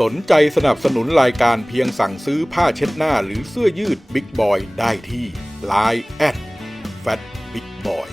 สนใจสนับสนุนรายการเพียงสั่งซื้อผ้าเช็ดหน้าหรือเสื้อยืดบิ๊กบอยได้ที่ Line แอดแฟตบิ๊กบอย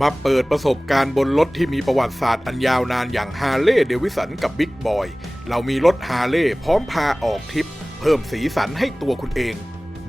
มาเปิดประสบการณ์บนรถที่มีประวัติศาสตร์อันยาวนานอย่างฮาร์เลย์เดวิสันกับบิ๊กบอย เรามีรถฮาร์เลย์พร้อมพาออกทริป เพิ่มสีสันให้ตัวคุณเอง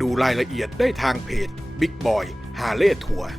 ดูรายละเอียดได้ทางเพจบิ๊กบอยฮาร์เลย์ทัวร์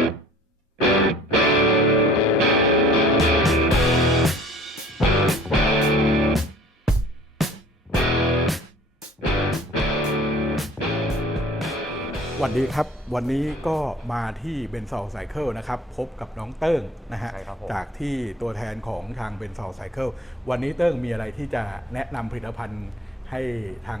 วัสดีครับ วันนี้ก็มาที่เบนซ l ลไซเคิลนะครับ พบกับน้องเติ้งนะฮะ ใช่ครับผม จากที่ตัวแทนของทางเบนซ l ลไซเคิลวันนี้เติ้งมีอะไรที่จะแนะนำผลิตภัณฑ์ให้ทาง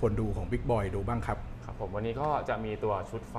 คนดูของ Big Boy ดูบ้างครับ ครับผมวันนี้ก็จะมีตัวชุดไฟ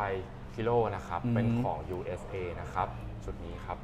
กิโลนะครับ อืม เป็นของ USA นะครับ ชุดนี้ครับ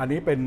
อันนี้เป็น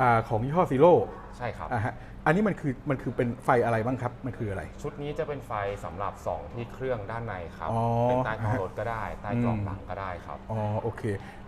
อาของยี่ห้อซีโร่ใช่ครับ อ่าฮะอันนี้มันคือมันคือเป็นไฟอะไรบ้างครับ มันคืออะไร ชุดนี้จะเป็นไฟสำหรับส่องที่เครื่องด้านในครับ อ๋อเป็นใต้ท้องฮะรถก็ได้ ใต้กล่องอืม หลังก็ได้ครับ อ๋อโอเค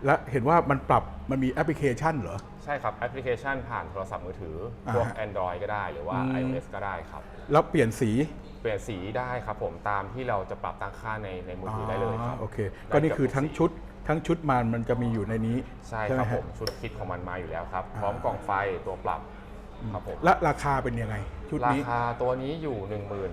และเห็นว่ามันปรับมันมีแอปพลิเคชันเหรอ ใช่ครับ แอปพลิเคชันผ่านโทรศัพท์มือถือ อ่าพวก ฮะ Android ก็ได้หรือว่า อืม iOS ก็ได้ครับ แล้วเปลี่ยนสีเปลี่ยนสีได้ครับผมตามที่เราจะปรับตั้งค่าในในมือถือได้เลยครับโอเค ก็นี่คือทั้งชุด ทั้งชุดมันมันจะมีอยู่ในนี้ใช่ไหครับฮะผมชุดคิดของมันมาอยู่แล้วครับอ่าพร้อมกล่องไฟตัวปรับครับผมและราคาเป็นยังไง ชุดรานี้คาตัวนี้อยู่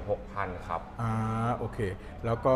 16,000 ครับอ่าโอเค แล้วก็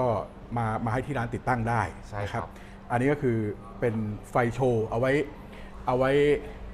มามาให้ที่ร้านติดตั้งได้ใช่นะครับ อันนี้ก็คือเป็นไฟโชว์เอาไว้เอาไว้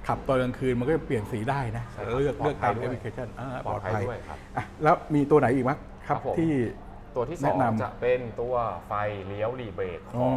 ขับตอนกลางคืนมันก็เปลี่ยนสีได้นะใช่ครับเลือกปลอเลืดอกภัตายมด้วยแอปพลิเคชันอ่าปลอดภัยด้วยครับอะแล้วมีตัวไหนอีกมั้ยครับครับผมที่ตัวที่แนะนำ2จะเป็นตัวไฟเลี้ยวรีเบรกขอ๋ออง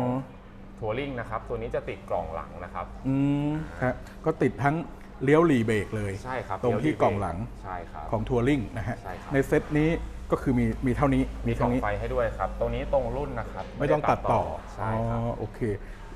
ทัวริงนะครับ ตัวนี้จะติดกล่องหลังนะครับ อืมฮะก็ติดทั้งเลี้ยวหลีเบรกเลย ใช่ครับตรงที่เลี้ยวกล่องหลังใช่ครับของทัวริงนะฮะใช่ครับในเซตนี้ก็คือมีมีเท่านี้มีกล่เท่าองนี้ไฟให้ด้วยครับ ตรงนี้ตรงรุ่นนะครับ ไม่ต้องตัดต่อใช่ครับโอเค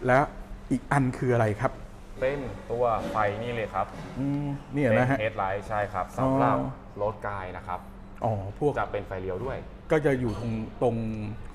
แล้วอีกอันคืออะไรครับเป็นตัวไฟนี่เลยครับอืมเนี่ยเป็นนะฮะเฮดไลท์ใช่ครับสำหรับอ๋อรถกายนะครับอ๋อพวกจะเป็นไฟเลี้ยวด้วย ก็จะอยู่ตรงตรง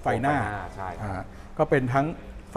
ไฟหน้าตรงไฟหน้าใช่ครับอ่าก็เป็นทั้ง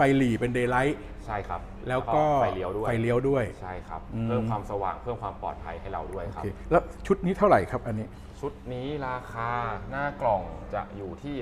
ไฟหลีเป็นเดย์ไลท์ใช่ครับแล้วก็ไฟเลี้ยวด้วยไฟเลี้ยวด้วยใช่ครับอืมเพิ่มความสว่างเพิ่มความปลอดภัยให้เราด้วยโอครับเคแล้วชุดนี้เท่าไหร่ครับอันนี้ ชุดนี้ราคาหน้ากล่องจะอยู่ที่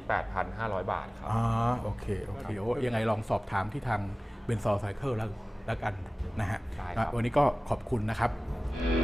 8,500 บาทครับอ๋อโอเคโอเคโอ้ยังไงลองสอบถามที่ทางเบนซอไซเคิลแล้วแล้วกันนะฮะได้ครับวันนี้ก็ขอบคุณนะครับ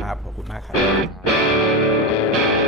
ครับขอบคุณมากครับ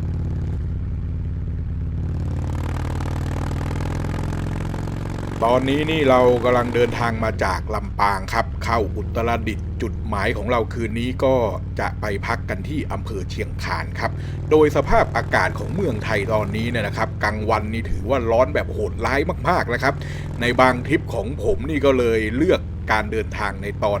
อนนี้นี่เรากำลังเดินทางมาจากลำปางครับ เข้าอุตรดิตถ์จุดหมายของเราคืนนี้ก็จะไปพักกันที่อำเภอเชียงคานครับ โดยสภาพอากาศของเมืองไทยตอนนี้เนี่ยนะครับกลางวันนี่ถือว่าร้อนแบบโหดร้ายมากๆนะครับ ในบางทริปของผมนี่ก็เลยเลือกการเดินทางในตอน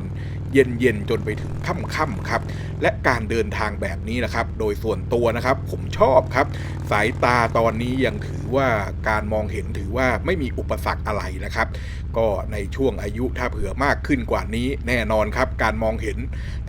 เย็นๆจนไปถึงค่ำๆครับ และการเดินทางแบบนี้นะครับ โดยส่วนตัวนะครับ ผมชอบครับ สายตาตอนนี้ยังถือว่าการมองเห็นถือว่าไม่มีอุปสรรคอะไรนะครับ ก็ในช่วงอายุถ้าเผื่อมากขึ้นกว่านี้แน่นอนครับ การมองเห็น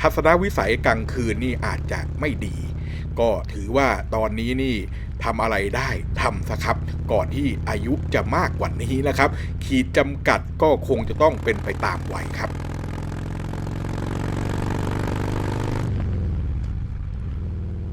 ทัศนวิสัยกลางคืนนี่อาจจะไม่ดี ก็ถือว่าตอนนี้นี่ทำอะไรได้ทำซะครับ ก่อนที่อายุจะมากกว่านี้นะครับ ขีดจำกัดก็คงจะต้องเป็นไปตามวัยครับ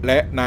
และใน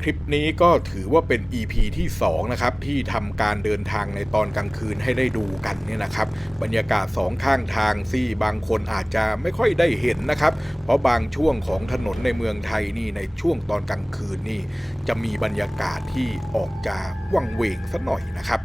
คลิปนี้ก็ถือว่าเป็น EP ที่ 2 นะครับ ที่ทำการเดินทางในตอนกลางคืนให้ได้ดูกันเนี่ยนะครับ บรรยากาศสองข้างทางที่บางคนอาจจะไม่ค่อยได้เห็นนะครับ เพราะบางช่วงของถนนในเมืองไทยนี่ในช่วงตอนกลางคืนนี่จะมีบรรยากาศที่ออกจะวังเวงสักหน่อยนะครับ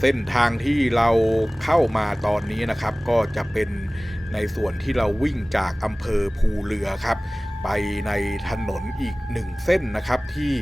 เส้นทางที่เราเข้ามาตอนนี้นะครับ ก็จะเป็นในส่วนที่เราวิ่งจากอำเภอภูเรือครับ ไปในถนนอีกหนึ่งเส้นนะครับ ที่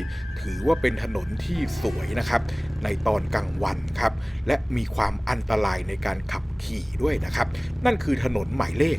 ถือว่าเป็นถนนที่สวยนะครับ ในตอนกลางวันครับ และมีความอันตรายในการขับขี่ด้วยนะครับ นั่นคือถนนหมายเลข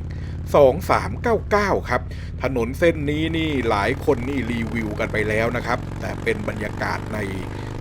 2399 ครับ ถนนเส้นนี้นี่หลายคนนี่รีวิวกันไปแล้วนะครับ แต่เป็นบรรยากาศใน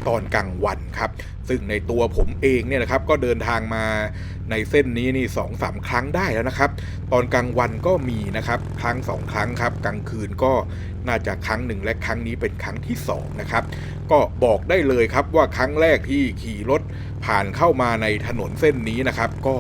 ตอนกลางวันครับ ซึ่งในตัวผมเองเนี่ยนะครับก็เดินทางมา ในเส้นนี้นี่สองสามครั้งได้แล้วนะครับ ตอนกลางวันก็มีนะครับ ครั้งสองครั้งครับ กลางคืนก็น่าจะครั้งหนึ่งและครั้งนี้เป็นครั้งที่สองนะครับ ก็บอกได้เลยครับว่าครั้งแรกที่ขี่รถผ่านเข้ามาในถนนเส้นนี้นะครับ ก็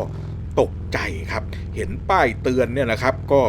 ใจครับ เห็นป้ายเตือนเนี่ยนะครับ ก็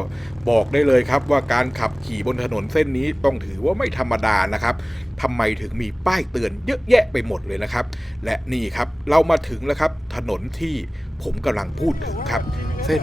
บอกได้เลยครับว่าการขับขี่บนถนนเส้นนี้ต้องถือว่าไม่ธรรมดานะครับทำไมถึงมีป้ายเตือนเยอะแยะไปหมดเลยนะครับ และนี่ครับเรามาถึงแล้วครับ ถนนที่ผมกำลังพูดถึงครับ เส้น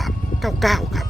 2399 ครับ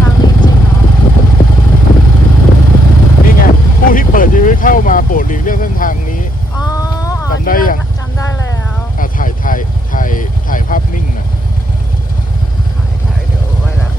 ทางนี้จริงเหรอนี่ไงผู้ที่เปิดชีวิตเข้ามาโปรดหลีกเลี่ยงเส้นทางนี้ อ๋อ จำได้ยัง จำได้แล้ว อะถ่ายถ่ายถ่ายถ่ายภาพนิ่งหน่อย ถ่ายถ่ายดูไว้แล้ว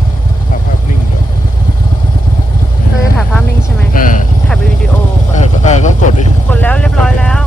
ถ่ายภาพนิ่งเดี๋ยว เธอถ่ายภาพนิ่งใช่ไหม เออ ถ่ายเป็นวิดีโอ เออเออก็กดดิ กดแล้วเรียบร้อยแล้ว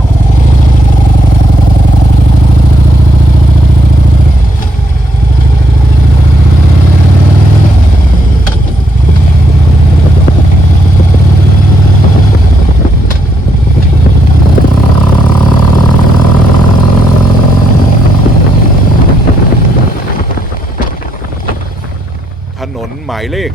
ถนนหมายเลข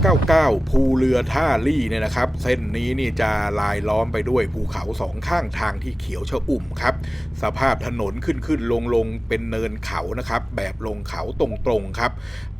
2399 ภูเรือท่าลี่เนี่ยนะครับ เส้นนี้นี่จะลายล้อมไปด้วยภูเขาสองข้างทางที่เขียวชอุ่มครับ สภาพถนนขึ้นขึ้นลงลงเป็นเนินเขานะครับ แบบลงเขาตรงๆครับ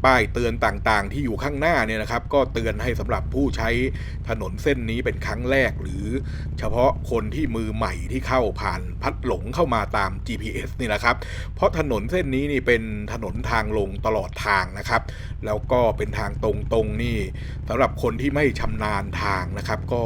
ป้ายเตือนต่างๆ ที่อยู่ข้างหน้าเนี่ยนะครับ ก็เตือนให้สำหรับผู้ใช้ถนนเส้นนี้เป็นครั้งแรก หรือเฉพาะคนที่มือใหม่ที่เข้าผ่านพัดหลงเข้ามาตาม GPS นี่นะครับ เพราะถนนเส้นนี้นี่เป็นถนนทางลงตลอดทางนะครับ แล้วก็เป็นทางตรงๆนี่สำหรับคนที่ไม่ชำนาญทางนะครับ ก็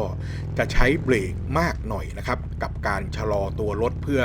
จะใช้เบรกมากหน่อยนะครับ กับการชะลอตัวรถเพื่อ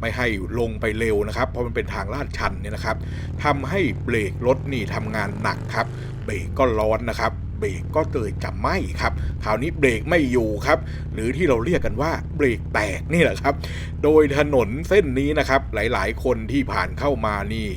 ไม่ให้ลงไปเร็วนะครับ เพราะมันเป็นทางลาดชันเนี่ยนะครับทำให้เบรกรถนี่ทำงานหนักครับ เบรกก็ร้อนนะครับเบรกก็เกิดจะไหม้ครับคราวนี้เบรกไม่อยู่ครับ หรือที่เราเรียกกันว่าเบรกแตกนี่แหละครับ โดยถนนเส้นนี้นะครับ หลายๆ คนที่ผ่านเข้ามานี่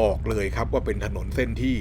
บอกเลยครับว่าเป็นถนนเส้นที่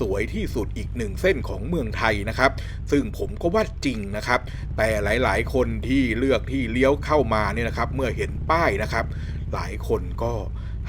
สวยที่สุดอีกหนึ่งเส้นของเมืองไทยนะครับ ซึ่งผมก็ว่าจริงนะครับ แต่หลายๆ คนที่เลือกที่เลี้ยวเข้ามาเนี่ยนะครับ เมื่อเห็นป้ายนะครับ หลายคนก็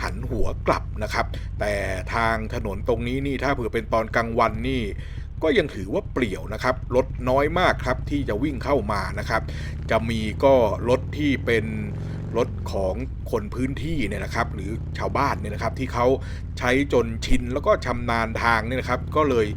หันหัวกลับนะครับ แต่ทางถนนตรงนี้นี่ถ้าเผื่อเป็นตอนกลางวันนี่ก็ยังถือว่าเปลี่ยวนะครับรถน้อยมากครับที่จะวิ่งเข้ามานะครับ จะมีก็รถที่เป็นรถของคนพื้นที่เนี่ยนะครับ หรือชาวบ้านเนี่ยนะครับ ที่เขาใช้จนชินแล้วก็ชำนาญทางเนี่ยนะครับ ก็เลย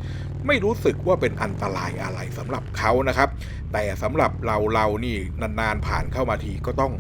ไม่รู้สึกว่าเป็นอันตรายอะไรสำหรับเขานะครับ แต่สำหรับเราเรานี่นานๆผ่านเข้ามาทีก็ต้อง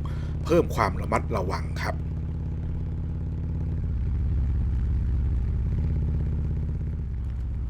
เพิ่มความระมัดระวังครับ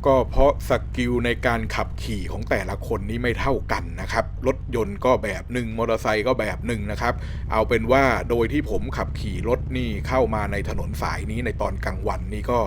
ก็เพราะสกิลในการขับขี่ของแต่ละคนนี่ไม่เท่ากันนะครับ รถยนต์ก็แบบหนึ่งมอเตอร์ไซค์ก็แบบหนึ่งนะครับ เอาเป็นว่าโดยที่ผมขับขี่รถนี่เข้ามาในถนนสายนี้ในตอนกลางวันนี่ก็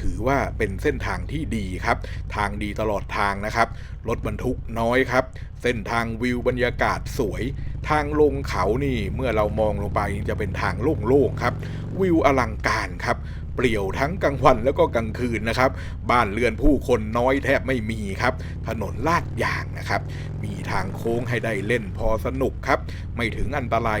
ถือว่าเป็นเส้นทางที่ดีครับ ทางดีตลอดทางนะครับ รถบรรทุกน้อยครับ เส้นทางวิวบรรยากาศสวย ทางลงเขานี่เมื่อเรามองลงไปจะเป็นทางโล่งๆครับ วิวอลังการครับ เปลี่ยวทั้งกลางวันแล้วก็กลางคืนนะครับ บ้านเรือนผู้คนน้อยแทบไม่มีครับ ถนนลาดยางนะครับ มีทางโค้งให้ได้เล่นพอสนุกครับ ไม่ถึงอันตราย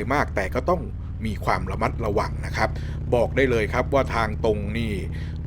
มากแต่ก็ต้องมีความระมัดระวังนะครับ บอกได้เลยครับว่าทางตรงนี่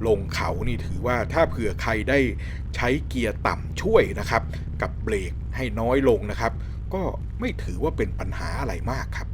ลงเขานี่ถือว่าถ้าเผื่อใครได้ใช้เกียร์ต่ำช่วยนะครับ กับเบรกให้น้อยลงนะครับ ก็ไม่ถือว่าเป็นปัญหาอะไรมากครับ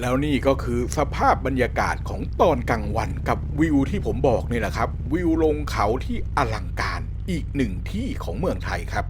แล้วนี่ก็คือสภาพบรรยากาศของตอนกลางวันกับวิวที่ผมบอกนี่แหละครับ วิวลงเขาที่อลังการอีกหนึ่งที่ของเมืองไทยครับ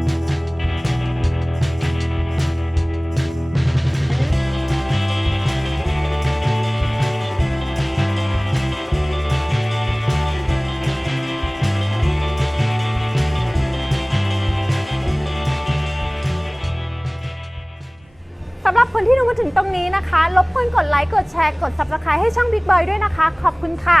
รบกวนกดไลค์ กดแชร์ กด Subscribe ให้ช่อง Big Boy ด้วยนะคะ ขอบคุณค่ะ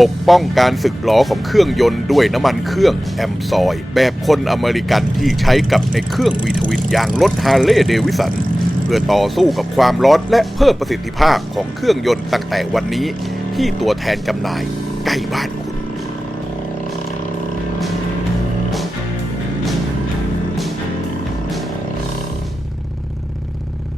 ปกป้องการสึกหรอของเครื่องยนต์ด้วยน้ำมันเครื่องแอมซอย แบบคนอเมริกันที่ใช้กับในเครื่องวีทวินอย่างรถฮาร์เลย์เดวิสัน เพื่อต่อสู้กับความร้อนและเพิ่มประสิทธิภาพของเครื่องยนต์ตั้งแต่วันนี้ ที่ตัวแทนจำหน่ายใกล้บ้านคุณ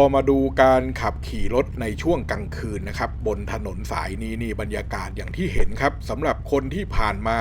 อมาดูการขับขี่รถในช่วงกลางคืนนะครับ บนถนนสายนี้นี่บรรยากาศอย่างที่เห็นครับสำหรับคนที่ผ่านมา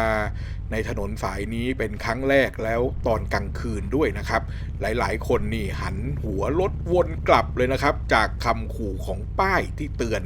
ในถนนสายนี้เป็นครั้งแรกแล้วตอนกลางคืนด้วยนะครับ หลายๆ คนนี่หันหัวรถวนกลับเลยนะครับ จากคำขู่ของป้ายที่เตือน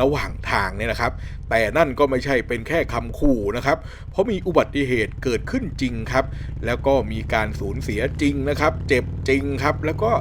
ระหว่างทางเนี่ยนะครับ แต่นั่นก็ไม่ใช่เป็นแค่คำขู่นะครับ เพราะมีอุบัติเหตุเกิดขึ้นจริงครับ แล้วก็มีการสูญเสียจริงนะครับ เจ็บจริงครับแล้วก็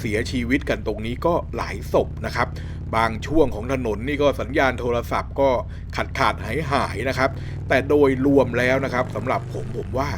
เสียชีวิตกันตรงนี้ก็หลายศพนะครับ บางช่วงของถนนนี่ก็สัญญาณโทรศัพท์ก็ขาดขาดหายหายนะครับ แต่โดยรวมแล้วนะครับสำหรับผมผมว่า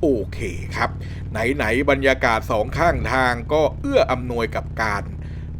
โอเคครับ ไหนๆบรรยากาศสองข้างทางก็เอื้ออำนวยกับการ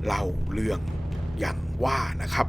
เล่าเรื่องอย่างว่านะครับ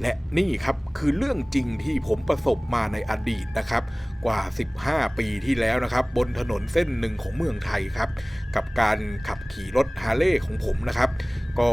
และนี่ครับคือเรื่องจริงที่ผมประสบมาในอดีตนะครับ กว่า 15 ปีที่แล้วนะครับ บนถนนเส้นหนึ่งของเมืองไทยครับ กับการขับขี่รถฮาร์เลย์ของผมนะครับ ก็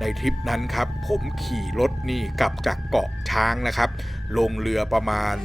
ในทริปนั้นครับ ผมขี่รถนี่กลับจากเกาะช้างนะครับ ลงเรือประมาณ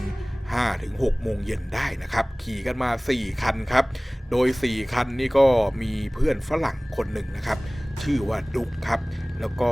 5-6โมงเย็นได้นะครับ ขี่กันมา 4 คันครับ โดย 4 คันนี่ก็มีเพื่อนฝรั่งคนหนึ่งนะครับ ชื่อว่าดุ๊กครับ แล้วก็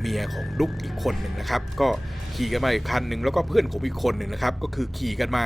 เมียของดุ๊กอีกคนหนึ่งนะครับ ก็ขี่กันมาอีกคันหนึ่งแล้วก็เพื่อนผมอีกคนหนึ่งนะครับ ก็คือขี่กันมา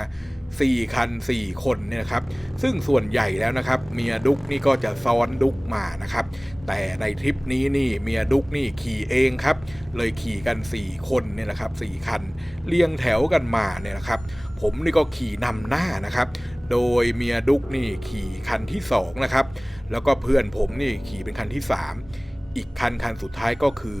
4 คัน 4 คนเนี่ยนะครับ ซึ่งส่วนใหญ่แล้วนะครับเมียดุ๊กนี่ก็จะซ้อนดุ๊กมานะครับ แต่ในทริปนี้นี่เมียดุ๊กนี่ขี่เองครับ เลยขี่กัน 4 คนเนี่ยนะครับ4คัน เรียงแถวกันมาเนี่ยนะครับผมนี่ก็ขี่นำหน้านะครับ โดยเมียดุ๊กนี่ขี่คันที่2นะครับ แล้วก็เพื่อนผมนี่ขี่เป็นคันที่ 3 อีกคันคันสุดท้ายก็คือ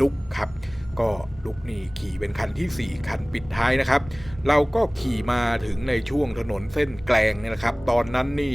ดุ๊กครับ ก็ดุ๊กนี่ขี่เป็นคันทีสี่ 4 คันปิดท้ายนะครับ เราก็ขี่มาถึงในช่วงถนนเส้นแกลงเนี่ยนะครับ ตอนนั้นนี่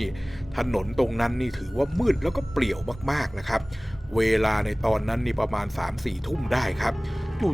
ถนนตรงนั้นนี่ถือว่ามืดแล้วก็เปลี่ยวมากๆนะครับ เวลาในตอนนั้นนี่ประมาณ 3-4 ทุ่มได้ครับ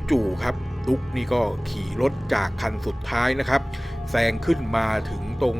จู่ๆครับดุ๊กนี่ก็ขี่รถจากคันสุดท้ายนะครับแซงขึ้นมาถึงตรง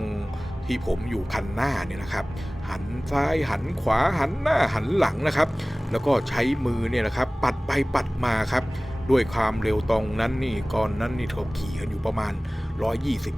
ที่ผมอยู่คันหน้าเนี่ยนะครับหันซ้ายหันขวาหันหน้าหันหลังนะครับ แล้วก็ใช้มือเนี่ยนะครับ ปัดไปปัดมาครับ ด้วยความเร็วตรงนั้นนี่ก่อนนั้นนี่เขาขี่กันอยู่ประมาณ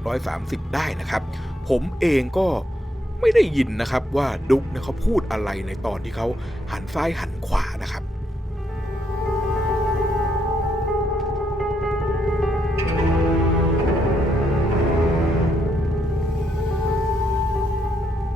120-130 ได้นะครับ ผมเองก็ไม่ได้ยินนะครับว่าดุ๊กเนี่ยเขาพูดอะไรในตอนที่เขาหันซ้ายหันขวานะครับ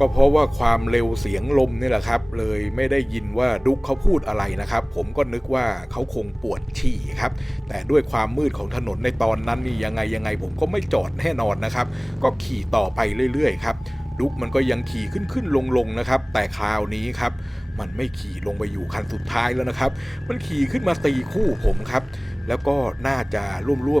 ก็เพราะว่าความเร็วเสียงลมนี่แหละครับ เลยไม่ได้ยินว่าดุ๊กเขาพูดอะไรนะครับ ผมก็นึกว่าเขาคงปวดฉี่ครับ แต่ด้วยความมืดของถนนในตอนนั้นนี่ยังไงยังไง ผมก็ไม่จอดแน่นอนนะครับ ก็ขี่ต่อไปเรื่อยๆครับดุ๊กมันก็ยังขี่ขึ้นขึ้นลงลงๆนะครับ แต่คราวนี้ครับ มันไม่ขี่ลงไปอยู่คันสุดท้ายแล้วนะครับ มันขี่ขึ้นมาตีคู่ผมครับ แล้วก็น่าจะร่ว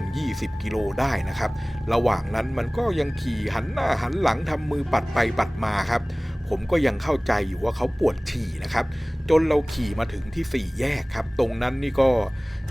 มๆ 20 กิโลได้นะครับ ระหว่างนั้นมันก็ยังขี่หันหน้าหันหลังทำมือปัดไปปัดมาครับ ผมก็ยังเข้าใจอยู่ว่าเขาปวดฉี่นะครับ จนเราขี่มาถึงที่สี่แยกครับ ตรงนั้นนี่ก็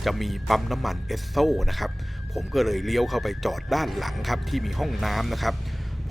จะมีปั๊มน้ำมันเอสโซนะครับ ผมก็เลยเลี้ยวเข้าไปจอดด้านหลังครับที่มีห้องน้ำนะครับ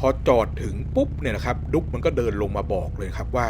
พอจอดถึงปุ๊บเนี่ยนะครับดุ๊กมันก็เดินลงมาบอกเลยครับว่า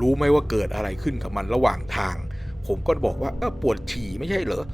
รู้ไหมว่าเกิดอะไรขึ้นกับมันระหว่างทาง ผมก็บอกว่าเออปวดฉี่ไม่ใช่เหรอ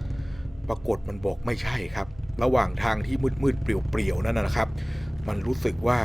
ปรากฏมันบอกไม่ใช่ครับ ระหว่างทางที่มืดๆเปลี่ยวๆนั่นนะครับ มันรู้สึกว่า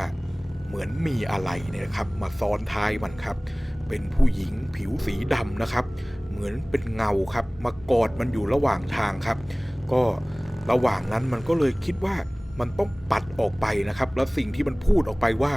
เหมือนมีอะไรเนี่ยนะครับ มาซ้อนท้ายมันครับ เป็นผู้หญิงผิวสีดำนะครับ เหมือนเป็นเงาครับ มากอดมันอยู่ระหว่างทางครับ ก็ระหว่างนั้นมันก็เลยคิดว่า มันต้องปัดออกไปนะครับ แล้วสิ่งที่มันพูดออกไปว่า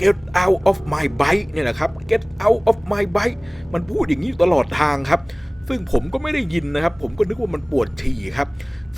get out of my bike เนี่ยนะครับ get out of my bike มันพูดอย่างนี้ตลอดทางครับ ซึ่งผมก็ไม่ได้ยินนะครับ ผมก็นึกว่ามันปวดฉี่ครับ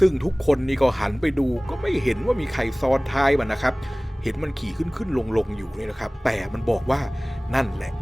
ซึ่งทุกคนนี่ก็หันไปดูก็ไม่เห็นว่ามีใครซ้อนท้ายมันนะครับ เห็นมันขี่ขึ้นขึ้นลงลงอยู่เนี่ยนะครับ แต่มันบอกว่านั่นแหละ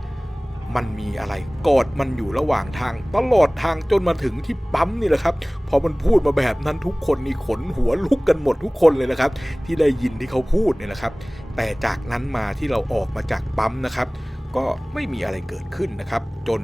มันมีอะไรกอดมันอยู่ระหว่างทาง ตลอดทางจนมาถึงที่ปั๊มนี่แหละครับ พอมันพูดมาแบบนั้นทุกคนนี่ขนหัวลุกกันหมดทุกคนเลยนะครับ ที่ได้ยินที่เขาพูดเนี่ยนะครับ แต่จากนั้นมาที่เราออกมาจากปั๊มนะครับ ก็ไม่มีอะไรเกิดขึ้นนะครับ จน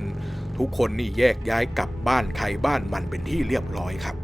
ทุกคนนี่แยกย้ายกลับบ้านใครบ้านมันเป็นที่เรียบร้อยครับ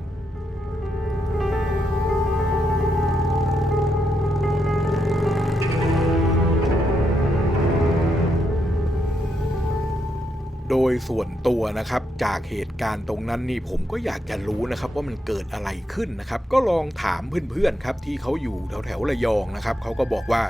ส่วนตัวนะครับ จากเหตุการณ์ตรงนั้นนี่ผมก็อยากจะรู้นะครับว่ามันเกิดอะไรขึ้นนะครับ ก็ลองถามเพื่อนๆครับที่เขาอยู่แถวแถวๆระยองนะครับเขาก็บอกว่า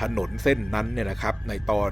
ถนนเส้นนั้นเนี่ยนะครับในตอน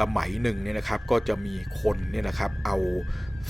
สมัยหนึ่งเนี่ยนะครับก็จะมีคนเนี่ยนะครับเอา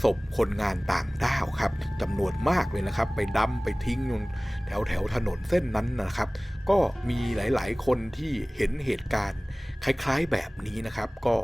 ศพคนงานต่างด้าวครับจำนวนมากเลยนะครับ ไปดั้มไปทิ้งตรงแถวแถวๆถนนเส้นนั้นนะครับ ก็มีหลายๆ คนที่เห็นเหตุการณ์คล้ายๆแบบนี้นะครับ ก็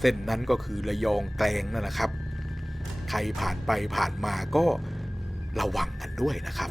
เส้นนั้นก็คือระยองแกลงนั่นแหละครับ ใครผ่านไปผ่านมาก็ระวังกันด้วยนะครับ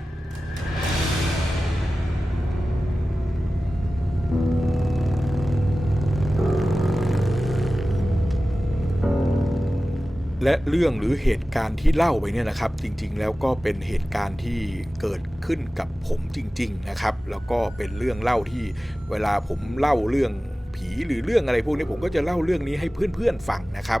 และเรื่องหรือเหตุการณ์ที่เล่าไปเนี่ยนะครับ จริงๆ แล้วก็เป็นเหตุการณ์ที่เกิดขึ้นกับผมจริง ๆ นะครับ แล้วก็เป็นเรื่องเล่าที่เวลาผมเล่าเรื่อง ผีหรือเรื่องอะไรพวกนี้ผมก็จะเล่าเรื่องนี้ให้เพื่อนๆฟังนะครับ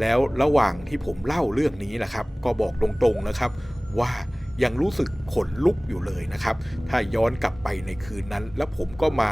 แล้วระหว่างที่ผมเล่าเรื่องนี้นะครับ ก็บอกตรงๆนะครับ ว่ายังรู้สึกขนลุกอยู่เลยนะครับ ถ้าย้อนกลับไปในคืนนั้น แล้วผมก็มา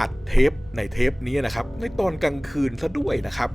อัดเทปในเทปนี้นะครับ ในตอนกลางคืนซะด้วยนะครับ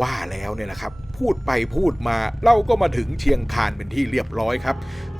ว่าแล้วเนี่ยนะครับ พูดไปพูดมาเราก็มาถึงเชียงคานเป็นที่เรียบร้อยครับ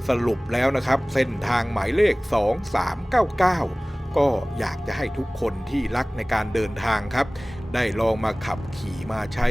สรุปแล้วนะครับ เส้นทางหมายเลข 2399 ก็อยากจะให้ทุกคนที่รักในการเดินทางครับ ได้ลองมาขับขี่มาใช้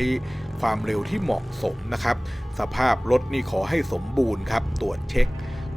ความเร็วที่เหมาะสมนะครับ สภาพรถนี่ขอให้สมบูรณ์ครับ ตรวจเช็ค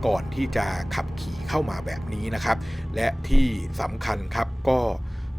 ก่อนที่จะขับขี่เข้ามาแบบนี้นะครับ และที่สำคัญครับก็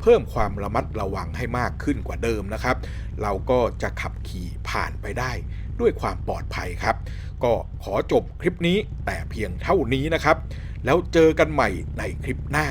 เพิ่มความระมัดระวังให้มากขึ้นกว่าเดิมนะครับ เราก็จะขับขี่ผ่านไปได้ด้วยความปลอดภัยครับ ก็ขอจบคลิปนี้แต่เพียงเท่านี้นะครับ แล้วเจอกันใหม่ในคลิปหน้า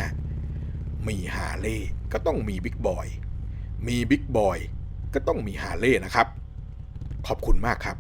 มีฮาเล่ก็ต้องมีบิ๊กบอย มีบิ๊กบอยก็ต้องมีฮาเล่นะครับ ขอบคุณมากครับ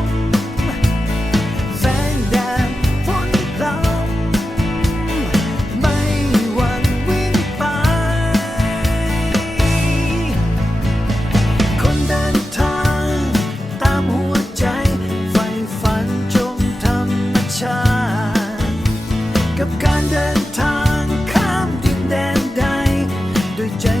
change.